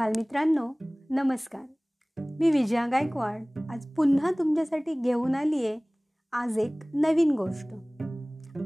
बालमित्रांनो नमस्कार. मी विजया गायकवाड आज पुन्हा तुमच्यासाठी घेऊन आली आहे आज एक नवीन गोष्ट.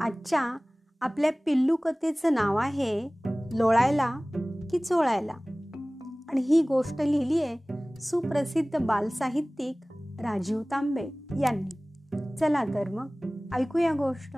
आजच्या आपल्या पिल्लू कथेचं नाव आहे लोळायला की चोळायला? आणि ही गोष्ट लिहिली आहे सुप्रसिद्ध बालसाहित्यिक राजीव तांबे यांनी. चला तर मग ऐकूया गोष्ट.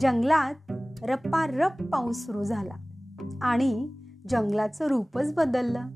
जंगलात रप्पा पाऊस सुरू झाला आणि जंगलाचं रूपच बदललं.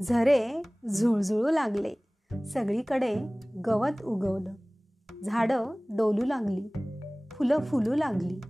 झरे झुळझुळू लागले. सगळीकडे गवत उगवलं. झाडं डोलू लागली. फुलं फुलू लागली.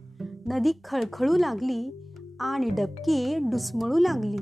नदी खळखळू लागली आणि डबकी डुसमळू लागली.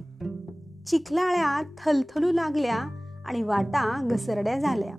चिखलाळ्या थलथलू लागल्या आणि वाटा घसरड्या झाल्या.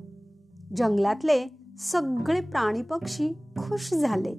जंगलातले सगळे प्राणी पक्षी खुश झाले.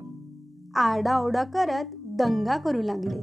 आरडाओरडा करत दंगा करू लागले.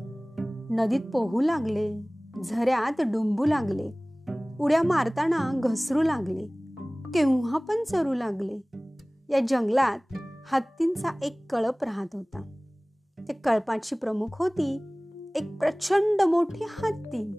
नदीत पोहू लागले. झऱ्यात डुंबू लागले. उड्या मारताना घसरू लागले. केव्हा पण चरू लागले. या जंगलात हत्तींचा एक कळप राहत होता. त्या कळपाची प्रमुख होती एक प्रचंड मोठी हत्ती.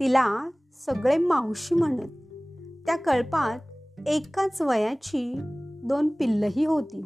तिला सगळे मावशी म्हणत. त्या कळपात एकाच वयाची दोन पिल्लही होती.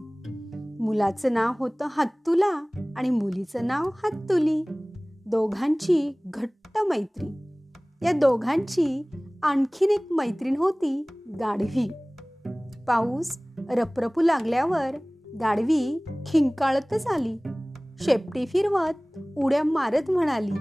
मुलाचं नाव होतं हत्तुला आणि मुलीचं नाव हत्तुली. दोघांची घट्ट मैत्री. या दोघांची आणखीन एक मैत्रीण होती गाढवी. पाऊस रपरपू लागल्यावर गाढवी खिंकाळतच आली. शेपटी फिरवत उड्या मारत म्हणाली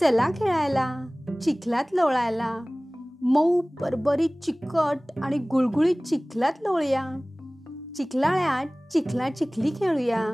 चला खेळायला चिखलात लोळायला. मऊ बरबरी चिकट आणि गुळगुळीत चिखलात लोळूया. चिखलाळ्यात चिखला चिखली खेळूया.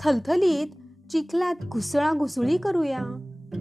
थलथलीत चिखलात घुसळा घुसळी करूया.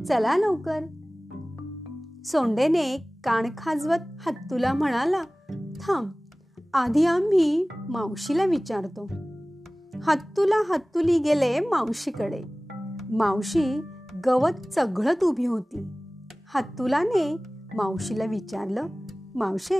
चला लवकर. सोंडेने कान खाजवत हत्तूला म्हणाला थांब आधी आम्ही मावशीला विचारतो. हत्तूला हत्तुली गेले मावशीकडे. मावशी गवत चघळत उभी होती. हत्तुलाने मावशीला विचारलं मावशे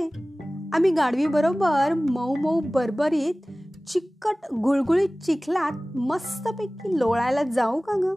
आम्ही गाडवी बरोबर मऊ मऊ बरबरीत चिकट गुळगुळीत चिखलात मस्तपैकी लोळायला जाऊ का ग?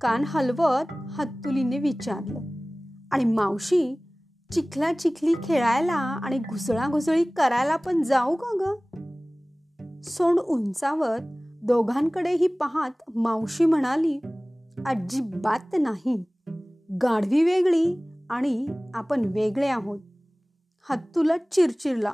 कान हलवत हत्तुलीने विचारलं. आणि मावशी चिखला चिखली खेळायला आणि घुसळाघुसळी करायला पण जाऊ का ग? सोंड उंचावत दोघांकडेही पाहत मावशी म्हणाली अजिबात नाही. गाढवी वेगळी आणि आपण वेगळे आहोत. हत्तूला चिरचिरला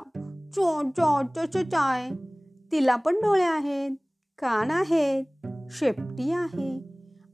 चो चो चो चाय. तिला पण डोळे आहेत कान आहेत शेपटी आहे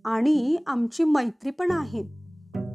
आणि आमची मैत्री पण आहे.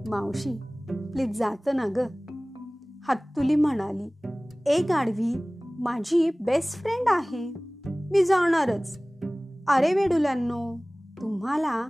मावशी प्लीज जात ना ग. हत्तुली म्हणाली एक आडवी माझी बेस्ट फ्रेंड आहे. मी जाणारच. अरे वेडुल्यांनो तुम्हाला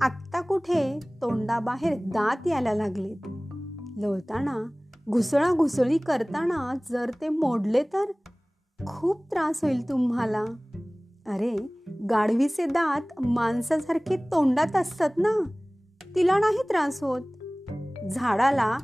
आत्ता कुठे तोंडाबाहेर दात यायला लागलेत? लोळताना घुसळा घुसळी करताना जर ते मोडले तर खूप त्रास होईल तुम्हाला. अरे गाढवीचे दात माणसासारखे तोंडात असतात ना? तिला नाही त्रास होत. झाडाला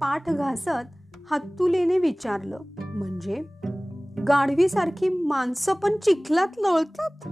पाठ घासत हत्तुलेने विचारलं. म्हणजे गाढवीसारखी माणसं पण चिखलात लोळतात?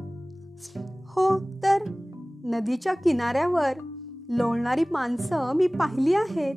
हो तर नदीच्या किनाऱ्यावर लोळणारी माणसं मी पाहिली आहेत.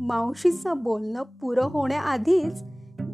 मावशीचं बोलणं पुरं होण्याआधीच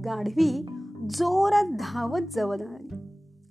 गाढवी जोरात धावत जवळ आली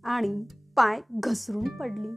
आणि पाय घसरून पडली.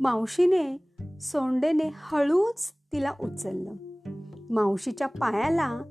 मावशीने सोंडेने हळूच तिला उचललं. मावशीच्या पायाला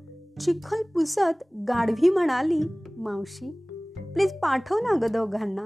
चिखल पुसत गाढवी म्हणाली मावशी प्लीज पाठव ना ग दोघांना.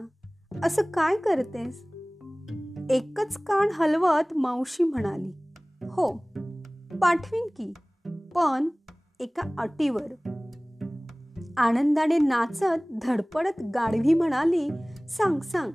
असं काय करतेस? एकच कान हलवत मावशी म्हणाली हो पाठवीन की पण एका अटीवर. आनंदाने नाचत धडपडत गाढवी म्हणाली सांग सांग.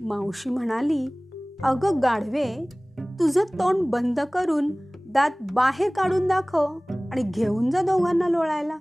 मावशी म्हणाली अग गाढवे तुझं तोंड बंद करून दात बाहेर काढून दाखव आणि घेऊन जा दोघांना लोळायला.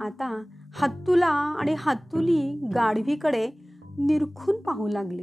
आता हत्तुला आणि हत्तुली गाढवीकडे निरखून पाहू लागले.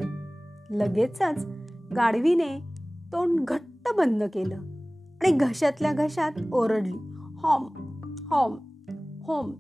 लगेचच गाढवीने तोंड घट्ट बंद केलं आणि घशातल्या घशात ओरडली हॉम हॉम होम.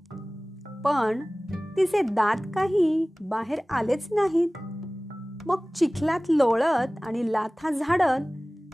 पण तिचे दात काही बाहेर आलेच नाहीत. मग चिखलात लोळत आणि लाथा झाडत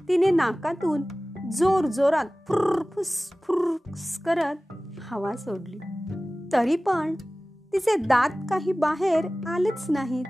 तिने नाकातून जोर जोरात फुरफुस फुरफुस करत हवा सोडली. तरी पण तिचे दात काही बाहेर आलेच नाहीत.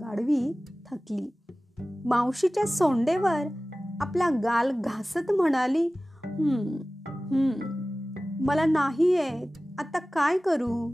गाढवी थकली. मावशीच्या सोंडेवर आपला गाल घासत म्हणाली मला नाही येत. आता काय करू?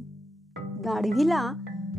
गाढवीला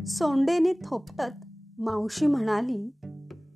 सोंडेने थोपटत मावशी म्हणाली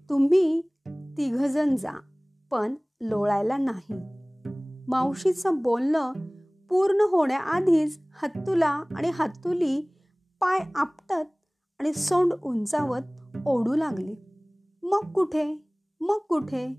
तुम्ही तिघजण जा पण लोळायला नाही. मावशीचं बोलणं पूर्ण होण्याआधीच हत्तुला आणि हत्तुली पाय आपटत आणि सोंड उंचावत ओढू लागले. मग कुठे? मग कुठे?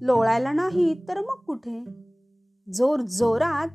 लोळायला नाही तर मग कुठे? जोर जोरात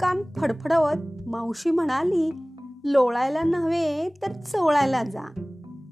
कान फडफडवत मावशी म्हणाली लोळायला नव्हे तर चोळायला जा.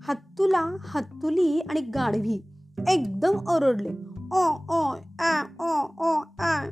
हत्तुला हत्तुली आणि गाढवी एकदम ओरडले. ओ ओ आ ओ ओ आ.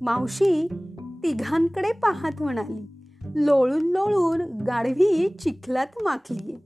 मावशी तिघांकडे पाहत म्हणाली लोळून लोळून गाढवी चिखलात माखलीये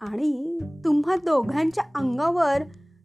आणि तुम्हा दोघांच्या अंगावर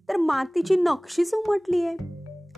तर मातीची नक्षीच उमटलीये.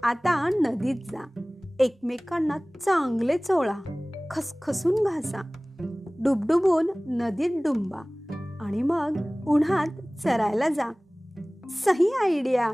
आता नदीत जा. एकमेकांना चांगले चोळा खसखसून घासा डुबडुबून नदीत डुंबा आणि मग उन्हात चरायला जा. सही आयडिया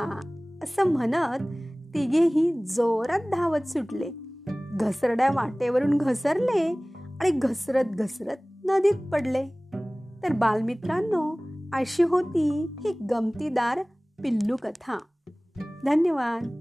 असं म्हणत तिघेही जोरात धावत सुटले. घसरड्या वाटेवरून घसरले आणि घसरत घसरत नदीत पडले. तर बालमित्रांनो अशी होती ही गमतीदार पिल्लू कथा. धन्यवाद.